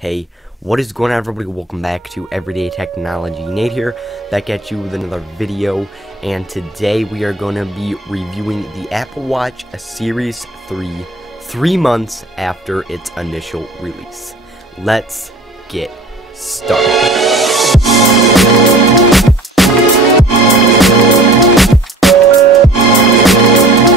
Hey, what is going on everybody? Welcome back to Everyday Technology. Nate here, back at you with another video, and today we are going to be reviewing the Apple Watch Series 3, three months after its initial release. Let's get started.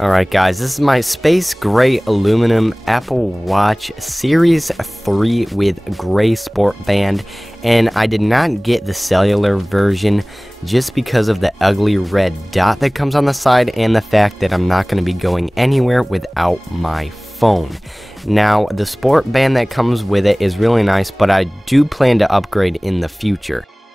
Alright guys, this is my Space Gray Aluminum Apple Watch Series 3 with Gray Sport Band and I did not get the cellular version just because of the ugly red dot that comes on the side and the fact that I'm not going to be going anywhere without my phone. Now, the sport band that comes with it is really nice, but I do plan to upgrade in the future.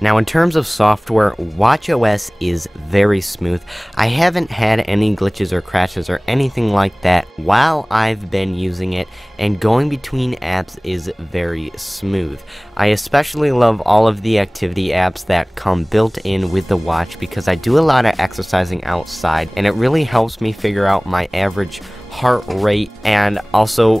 Now in terms of software, watchOS is very smooth. I haven't had any glitches or crashes or anything like that while I've been using it and going between apps is very smooth. I especially love all of the activity apps that come built in with the watch because I do a lot of exercising outside and it really helps me figure out my average heart rate and also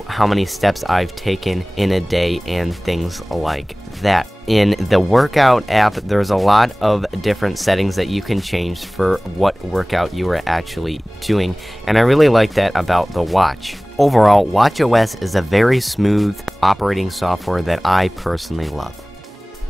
how many steps I've taken in a day and things like that. In the workout app, there's a lot of different settings that you can change for what workout you are actually doing, and I really like that about the watch. Overall, watchOS is a very smooth operating software that I personally love.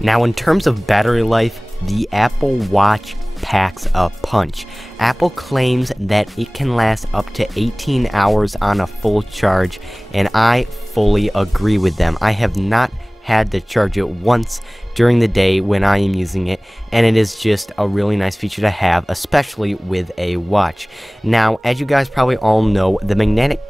Now in terms of battery life, the Apple Watch packs a punch. Apple claims that it can last up to 18 hours on a full charge, and I fully agree with them. I have not had to charge it once during the day when I am using it and it is just a really nice feature to have especially with a watch. Now as you guys probably all know the magnetic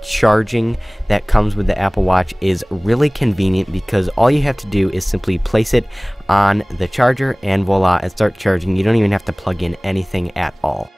charging that comes with the Apple Watch is really convenient because all you have to do is simply place it on the charger and voila it starts charging. You don't even have to plug in anything at all.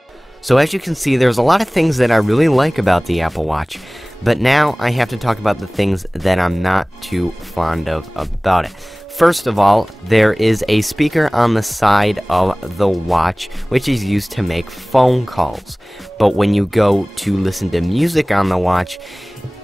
So as you can see, there's a lot of things that I really like about the Apple Watch, but now I have to talk about the things that I'm not too fond of about it. First of all, there is a speaker on the side of the watch, which is used to make phone calls. But when you go to listen to music on the watch,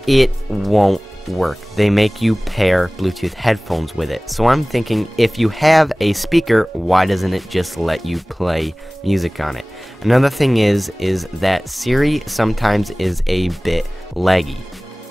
it won't work. They make you pair Bluetooth headphones with it. So I'm thinking if you have a speaker, why doesn't it just let you play music on it? Another thing is is that Siri sometimes is a bit laggy.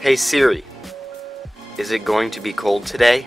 Hey Siri, is it going to be cold today?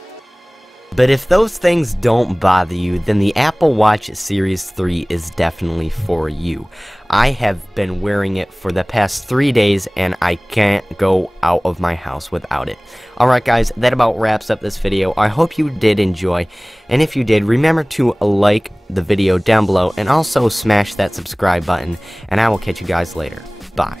But if those things don't bother you, then the Apple Watch Series 3 is definitely for you. I have been wearing it for the past three days and I can't go out of my house without it. Alright guys, that about wraps up this video. I hope you did enjoy, and if you did, remember to like the video down below and also smash that subscribe button, and I will catch you guys later. Bye.